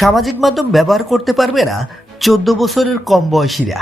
সামাজিক মাধ্যম ব্যবহার করতে পারবে না চোদ্দ বছরের কম বয়সীরা।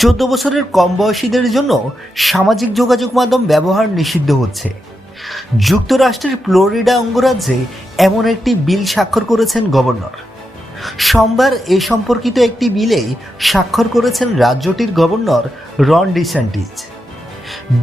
চোদ্দ বছরের কম বয়সীদের জন্য সামাজিক যোগাযোগ মাধ্যম ব্যবহার নিষিদ্ধ হচ্ছে। যুক্তরাষ্ট্রের ফ্লোরিডা অঙ্গরাজ্যে এমন একটি বিল স্বাক্ষর করেছেন গভর্নর। সোমবার এ সম্পর্কিত একটি বিলে স্বাক্ষর করেছেন রাজ্যটির গভর্নর রন ডিসেন্টিস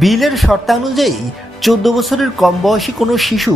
বিলের শর্তানুযায়ী চোদ্দ বছরের কম বয়সী কোনো শিশু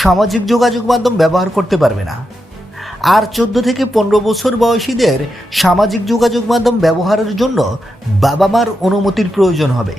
সামাজিক যোগাযোগ মাধ্যম ব্যবহার করতে পারবে না। আর চোদ্দ থেকে পনেরো বছর বয়সীদের সামাজিক যোগাযোগ মাধ্যম ব্যবহারের জন্য বাবা মার অনুমতির প্রয়োজন হবে।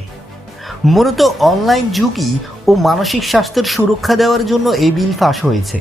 মূলত অনলাইন ঝুঁকি ও মানসিক স্বাস্থ্যের সুরক্ষা দেওয়ার জন্য এই বিল পাশ হয়েছে।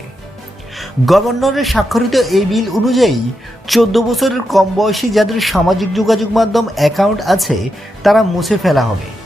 গভর্নরের স্বাক্ষরিত এই বিল অনুযায়ী চোদ্দ বছরের কম বয়সী যাদের সামাজিক যোগাযোগ মাধ্যম অ্যাকাউন্ট আছে, তারা মুছে ফেলা হবে।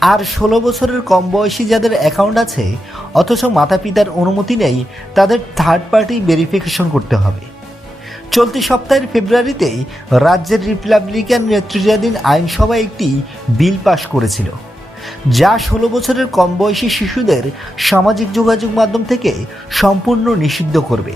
আর ষোলো বছরের কম বয়সী যাদের অ্যাকাউন্ট আছে, অথচ মাতা পিতার অনুমতি নেই, তাদের থার্ড পার্টি ভেরিফিকেশন করতে হবে। চলতি সপ্তাহের ফেব্রুয়ারিতেই রাজ্যের রিপাবলিকান নেতৃত্বাধীন আইনসভা একটি বিল পাশ করেছিল, যা ষোলো বছরের কম বয়সী শিশুদের সামাজিক যোগাযোগ মাধ্যম থেকে সম্পূর্ণ নিষিদ্ধ করবে।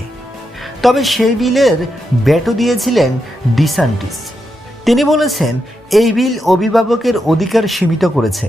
তবে সেই বিলের ব্যাটো দিয়েছিলেন ডিসান্টিস তিনি বলেছেন, এই বিল অভিভাবকের অধিকার সীমিত করেছে।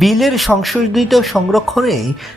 বিলের সংশোধিত সংরক্ষণে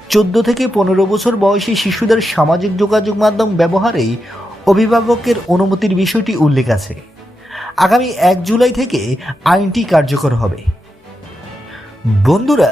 চোদ্দ থেকে পনেরো বছর বয়সী শিশুদের সামাজিক যোগাযোগ মাধ্যম ব্যবহারেই অভিভাবকের অনুমতির বিষয়টি উল্লেখ আছে। আগামী এক জুলাই থেকে আইনটি কার্যকর হবে। বন্ধুরা,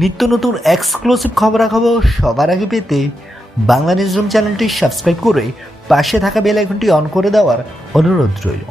নিত্য নতুন এক্সক্লুসিভ খবরাখবর সবার আগে পেতে বাংলা নিউজরুম চ্যানেলটি সাবস্ক্রাইব করে পাশে থাকা বেল আইকনটি অন করে দেওয়ার অনুরোধ রইল।